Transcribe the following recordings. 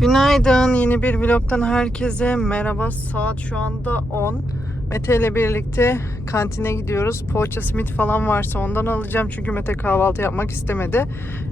Günaydın. Yeni bir vlogtan herkese merhaba. Saat şu anda 10. Mete ile birlikte kantine gidiyoruz. Poğaça simit falan varsa ondan alacağım. Çünkü Mete kahvaltı yapmak istemedi.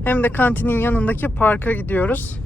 Hem de kantinin yanındaki parka gidiyoruz.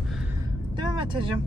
Değil mi Meteciğim?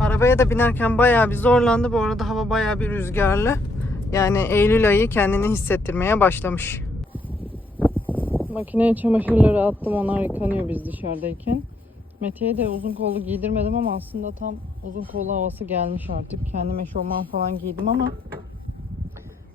Arabaya da binerken bayağı bir zorlandı. Bu arada hava bayağı bir rüzgarlı. Yani Eylül ayı kendini hissettirmeye başlamış. Makineye çamaşırları attım. Onlar yıkanıyor biz dışarıdayken. Mete'ye de uzun kollu giydirmedim ama aslında tam uzun kollu havası gelmiş artık. Kendime eşofman falan giydim ama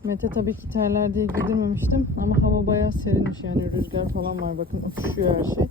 Mete tabii ki terler diye giydirmemiştim. Ama hava bayağı serinmiş yani rüzgar falan var. Bakın uçuşuyor her şey.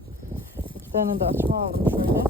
İki tane de açma aldım şöyle.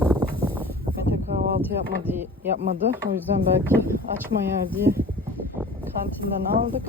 Mete kahvaltı yapmadı, yapmadı. O yüzden belki açma yer diye kantinden aldık.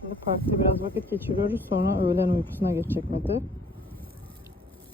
Şimdi parkta biraz vakit geçiriyoruz. Sonra öğlen uykusuna geçecek Mete.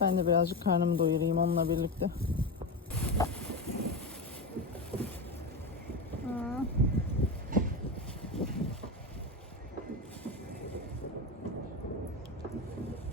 Ben de birazcık karnımı doyurayım onunla birlikte.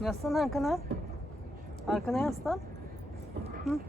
Yaslan arkana. Arkana yaslan. Hı.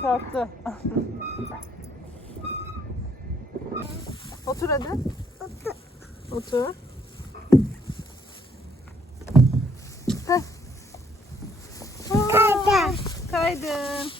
Kalktı. Otur hadi. Otur. Heh. Aa, Kaydın.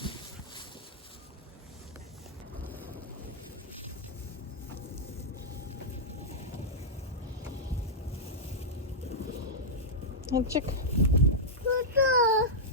Hadi çık.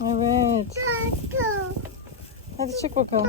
Evet. Hadi çık bakalım.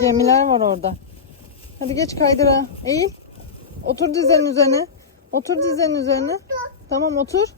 Gemiler var orada. Hadi geç kaydıra. Eğil. Otur dizlerin üzerine. Otur dizlerin üzerine. Tamam otur.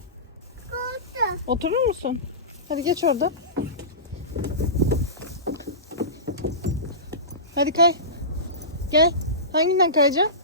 Oturur musun? Hadi geç orada. Hadi kay. Gel. Hanginden kayacaksın?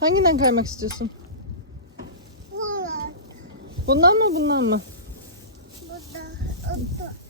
Hanginden kaymak istiyorsun? Bundan mı bundan mı?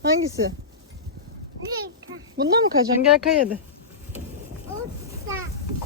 Hangisi? Bundan mı kayacaksın? Gel kay hadi.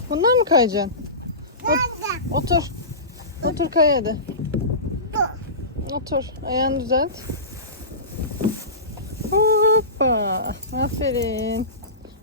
Bundan mı kayacaksın? Otur. Otur kay hadi. Otur. Ayağını düzelt. Hoppa. Aferin.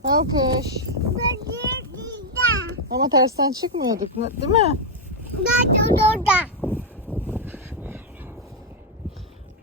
Alkış. Ama tersten çıkmıyorduk değil mi?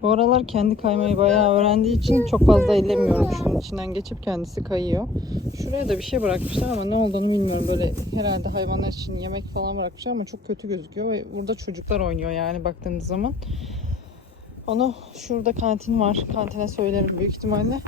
Bu aralar kendi kaymayı bayağı öğrendiği için çok fazla ellemiyorum. Şunun içinden geçip kendisi kayıyor. Şuraya da bir şey bırakmışlar ama ne olduğunu bilmiyorum. Böyle herhalde hayvanlar için yemek falan bırakmışlar ama çok kötü gözüküyor. Ve burada çocuklar oynuyor yani baktığınız zaman. Onu şurada kantin var. Kantine söylerim büyük ihtimalle.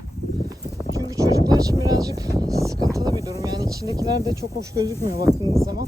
Çünkü çocuklar için birazcık sıkıntılı bir durum. Yani içindekiler de çok hoş gözükmüyor baktığınız zaman.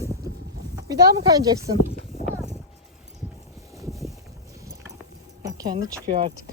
Bir daha mı kayacaksın? Kendi çıkıyor artık.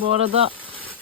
Bu arada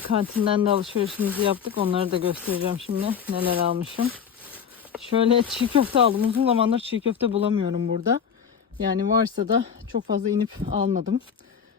kantinden de alışverişimizi yaptık. Onları da göstereceğim şimdi. Neler almışım. Şöyle çiğ köfte aldım. Uzun zamandır çiğ köfte bulamıyorum burada. Yani varsa da çok fazla inip almadım.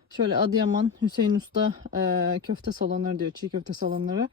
Şöyle Adıyaman Hüseyin Usta e, köfte salonları diyor. Çiğ köfte salonları.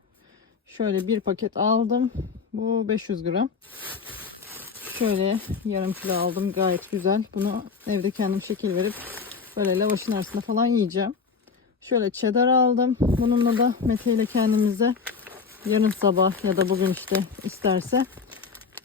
Şöyle bir paket aldım. Bu 500 gram. Şöyle yarım kilo aldım. Gayet güzel. Bunu evde kendim şekil verip böyle lavaşın arasında falan yiyeceğim. Şöyle cheddar aldım. Bununla da Mete ile kendimize yarın sabah ya da bugün işte isterse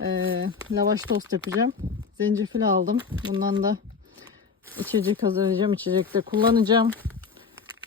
eee, lavaş tost yapacağım. Zencefil aldım. Bundan da içecek hazırlayacağım. İçecekte kullanacağım.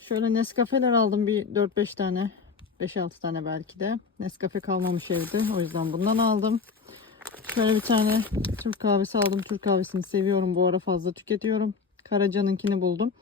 Şöyle Nescafeler aldım bir 4-5 tane. 5-6 tane belki de. Nescafe kalmamış evde. O yüzden bundan aldım. Şöyle bir tane Türk kahvesi aldım. Türk kahvesini seviyorum. Bu ara fazla tüketiyorum. Karaca'nınkini buldum.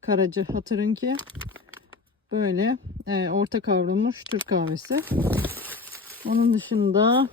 Karaca Hatır'ınki. Böyle e, orta kavrulmuş Türk kahvesi. Onun dışında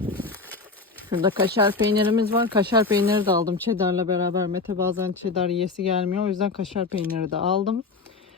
şurada kaşar peynirimiz var. Kaşar peyniri de aldım. Cheddar'la beraber. Mete bazen cheddar yiyesi gelmiyor. O yüzden kaşar peyniri de aldım.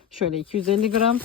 Şöyle 250 gram.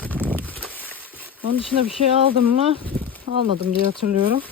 Onun dışında bir şey aldım mı? Almadım diye hatırlıyorum.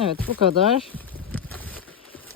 Evet bu kadar.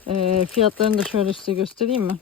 Ee, fiyatlarını da şöyle size göstereyim mi?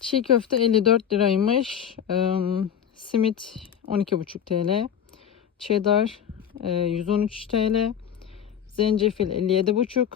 Çiğ köfte 54 liraymış. Ee, simit 12,5 TL. Cheddar e, 113 TL. Zencefil 57,5.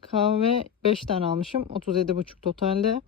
Kahve 5 tane almışım. 37,5 totalde.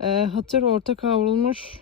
Ee, hatır orta kavrulmuş.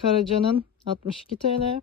Karacanın 62 TL.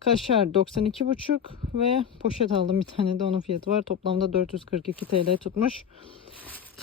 Kaşar 92,5 ve poşet aldım bir tane de onun fiyatı var. Toplamda 442 TL tutmuş.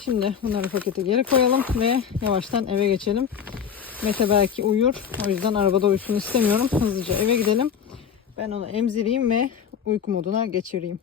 Şimdi bunları pakete geri koyalım ve yavaştan eve geçelim. Mete belki uyur. O yüzden arabada uyusun istemiyorum. Hızlıca eve gidelim. Ben onu emzireyim ve uyku moduna geçireyim.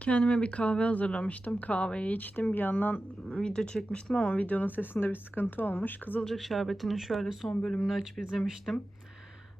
Kendime bir kahve hazırlamıştım. Kahveyi içtim. Bir yandan video çekmiştim ama videonun sesinde bir sıkıntı olmuş. Kızılcık Şerbeti'nin şöyle son bölümünü açıp izlemiştim.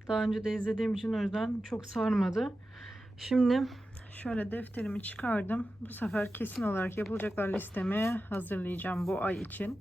Daha önce de izlediğim için o yüzden çok sarmadı. Şimdi şöyle defterimi çıkardım. Bu sefer kesin olarak yapılacaklar listemi hazırlayacağım bu ay için.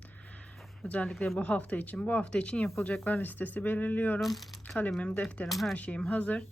Özellikle bu hafta için. Bu hafta için yapılacaklar listesi belirliyorum. Kalemim, defterim, her şeyim hazır.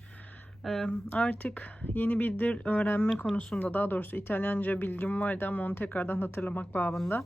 Ee, Artık yeni bir dil öğrenme konusunda daha doğrusu İtalyanca bilgim vardı ama onu tekrardan hatırlamak babında.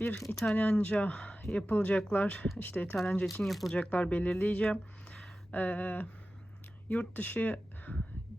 Bir İtalyanca yapılacaklar, işte İtalyanca için yapılacaklar belirleyeceğim. Ee, yurt dışı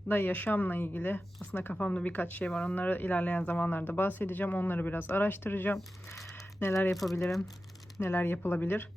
da yaşamla ilgili aslında kafamda birkaç şey var. Onları ilerleyen zamanlarda bahsedeceğim. Onları biraz araştıracağım. Neler yapabilirim, neler yapılabilir.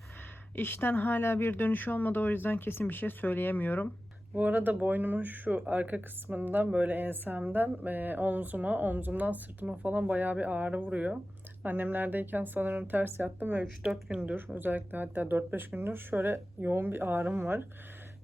İşten hala bir dönüş olmadı o yüzden kesin bir şey söyleyemiyorum. Bu arada boynumun şu arka kısmından böyle ensemden e, omzuma, omzumdan sırtıma falan bayağı bir ağrı vuruyor. Annemlerdeyken sanırım ters yattım ve 3-4 gündür özellikle hatta 4-5 gündür şöyle yoğun bir ağrım var.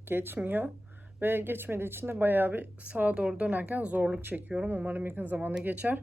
Geçmiyor. Ve geçmediği için de bayağı bir sağa doğru dönerken zorluk çekiyorum. Umarım yakın zamanda geçer.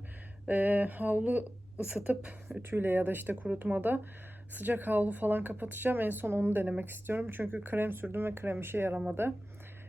Ee, havlu ısıtıp ütüyle ya da işte kurutmada sıcak havlu falan kapatacağım. En son onu denemek istiyorum. Çünkü krem sürdüm ve krem işe yaramadı.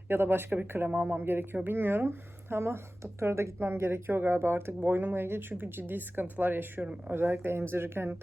Ya da başka bir krem almam gerekiyor bilmiyorum. Ama doktora da gitmem gerekiyor galiba artık boynumla ilgili. Çünkü ciddi sıkıntılar yaşıyorum. Özellikle emzirirken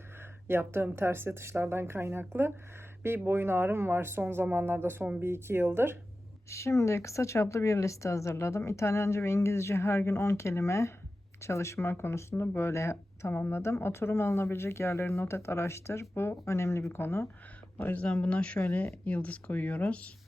yaptığım ters yatışlardan kaynaklı bir boyun ağrım var son zamanlarda son bir iki yıldır. Şimdi kısa çaplı bir liste hazırladım. İtalyanca ve İngilizce her gün 10 kelime çalışma konusunda böyle tamamladım. Oturum alınabilecek yerleri not et araştır. Bu önemli bir konu. O yüzden buna şöyle yıldız koyuyoruz.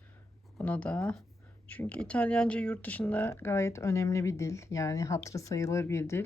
Buna da. Çünkü İtalyanca yurt dışında gayet önemli bir dil. Yani hatırı sayılır bir dil.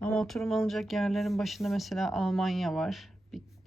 Ama oturum alınacak yerlerin başında mesela Almanya var.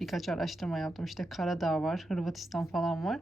Bir, birkaç araştırma yaptım. İşte Karadağ var, Hırvatistan falan var.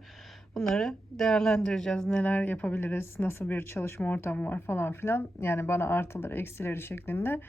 Bunları değerlendireceğiz. Neler yapabiliriz, nasıl bir çalışma ortamı var falan filan. Yani bana artıları, eksileri şeklinde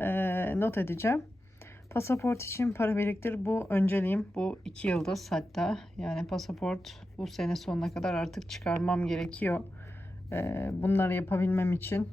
e, not edeceğim. Pasaport için para biriktir. Bu önceliğim. Bu iki yıldız hatta. Yani pasaport bu sene sonuna kadar artık çıkarmam gerekiyor. Bunları yapabilmem için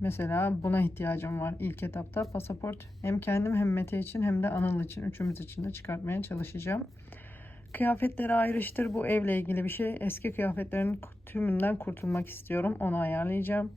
mesela buna ihtiyacım var ilk etapta. Pasaport hem kendim hem Mete için hem de Anıl için üçümüz için de çıkartmaya çalışacağım. Kıyafetleri ayrıştır. Bu evle ilgili bir şey. Eski kıyafetlerin tümünden kurtulmak istiyorum. Onu ayarlayacağım.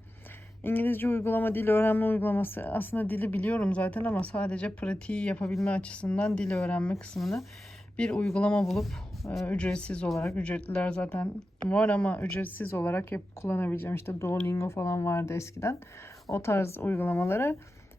İngilizce uygulama, dil öğrenme uygulaması. Aslında dili biliyorum zaten ama sadece pratiği yapabilme açısından dil öğrenme kısmını bir uygulama bulup ücretsiz olarak, ücretliler zaten var ama ücretsiz olarak hep kullanabileceğim. İşte Duolingo falan vardı eskiden. O tarz uygulamaları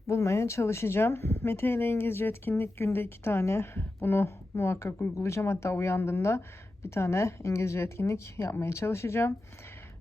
bulmaya çalışacağım. Mete ile İngilizce etkinlik günde iki tane. Bunu muhakkak uygulayacağım. Hatta uyandığımda bir tane İngilizce etkinlik yapmaya çalışacağım.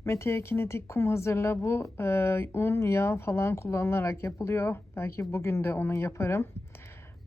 Mete'ye kinetik kum hazırla. Bu e, un, yağ falan kullanılarak yapılıyor. Belki bugün de onu yaparım.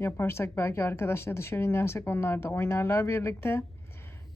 Yaparsak belki arkadaşlar dışarı inersek onlar da oynarlar birlikte.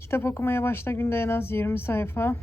Kitap okumaya başla günde en az 20 sayfa.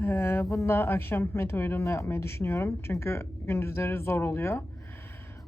Ee, bunu da akşam Mete uyuduğunda yapmayı düşünüyorum. Çünkü gündüzleri zor oluyor.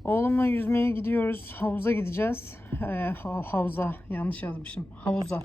Oğlumla yüzmeye gidiyoruz. Havuza gideceğiz. Ee, ha- havuza yanlış yazmışım. Havuza.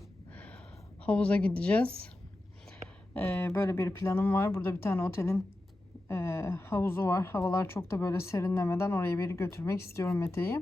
Havuza gideceğiz. Ee, böyle bir planım var. Burada bir tane otelin e, havuzu var. Havalar çok da böyle serinlemeden oraya bir götürmek istiyorum Mete'yi.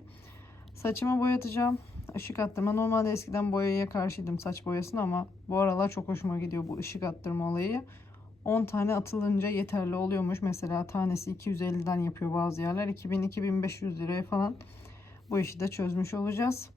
Saçımı boyatacağım. Işık attırma. Normalde eskiden boyaya karşıydım saç boyasına ama bu aralar çok hoşuma gidiyor bu ışık attırma olayı. 10 tane atılınca yeterli oluyormuş. Mesela tanesi 250'den yapıyor bazı yerler. 2000-2500 liraya falan bu işi de çözmüş olacağız.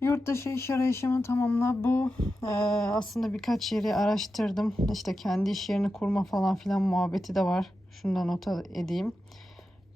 Yurt dışı iş arayışımı tamamla. Bu e, aslında birkaç yeri araştırdım. İşte kendi iş yerini kurma falan filan muhabbeti de var. Şundan nota edeyim.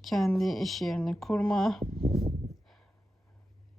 Kendi iş yerini kurma.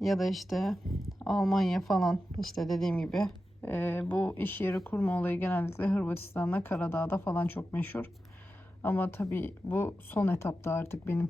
Ya da işte Almanya falan işte dediğim gibi e, bu iş yeri kurma olayı genellikle Hırvatistan'da Karadağ'da falan çok meşhur. Ama tabii bu son etapta artık benim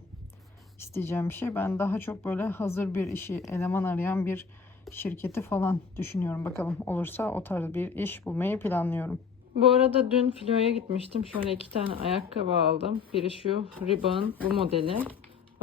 isteyeceğim bir şey. Ben daha çok böyle hazır bir işi eleman arayan bir şirketi falan düşünüyorum. Bakalım olursa o tarz bir iş bulmayı planlıyorum. Bu arada dün Filo'ya gitmiştim. Şöyle iki tane ayakkabı aldım. Biri şu Reebok'un bu modeli.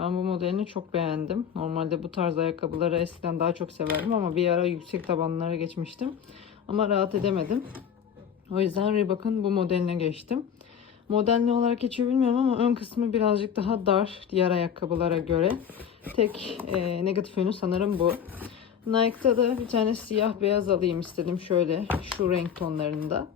Ben bu modelini çok beğendim. Normalde bu tarz ayakkabıları eskiden daha çok severdim ama bir ara yüksek tabanlara geçmiştim. Ama rahat edemedim. O yüzden Reebok'un bu modeline geçtim. Model ne olarak geçiyor bilmiyorum ama ön kısmı birazcık daha dar diğer ayakkabılara göre. Tek e, negatif yönü sanırım bu. Nike'da da bir tane siyah beyaz alayım istedim şöyle şu renk tonlarında.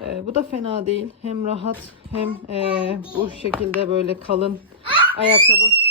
E, bu da fena değil. Hem rahat hem e, bu şekilde böyle kalın ayakkabı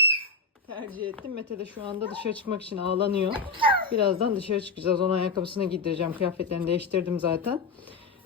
tercih ettim. Mete de şu anda dışarı çıkmak için ağlanıyor. Birazdan dışarı çıkacağız. Onun ayakkabısını giydireceğim. Kıyafetlerini değiştirdim zaten.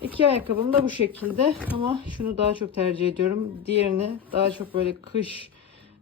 İki ayakkabım da bu şekilde ama şunu daha çok tercih ediyorum. Diğerini daha çok böyle kış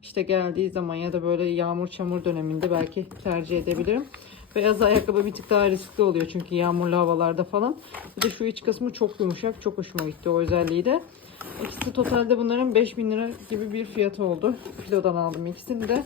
işte geldiği zaman ya da böyle yağmur çamur döneminde belki tercih edebilirim. Beyaz ayakkabı bir tık daha riskli oluyor çünkü yağmurlu havalarda falan. Bir de şu iç kısmı çok yumuşak. Çok hoşuma gitti o özelliği de. İkisi totalde bunların 5000 lira gibi bir fiyatı oldu. Kilodan aldım ikisini de.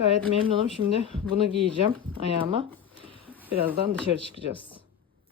Gayet memnunum. Şimdi bunu giyeceğim ayağıma. Birazdan dışarı çıkacağız.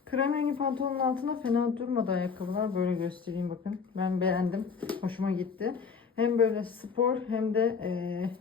Krem rengi pantolonun altına fena durmadı ayakkabılar. Böyle göstereyim bakın. Ben beğendim. Hoşuma gitti. Hem böyle spor hem de e,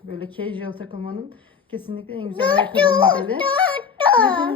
böyle casual takılmanın kesinlikle en güzel ayakkabı modeli.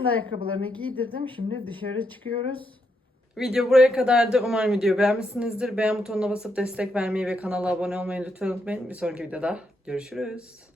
De ayakkabılarını giydirdim. Şimdi dışarı çıkıyoruz. Video buraya kadardı. Umarım videoyu beğenmişsinizdir. Beğen butonuna basıp destek vermeyi ve kanala abone olmayı lütfen unutmayın. Bir sonraki videoda görüşürüz.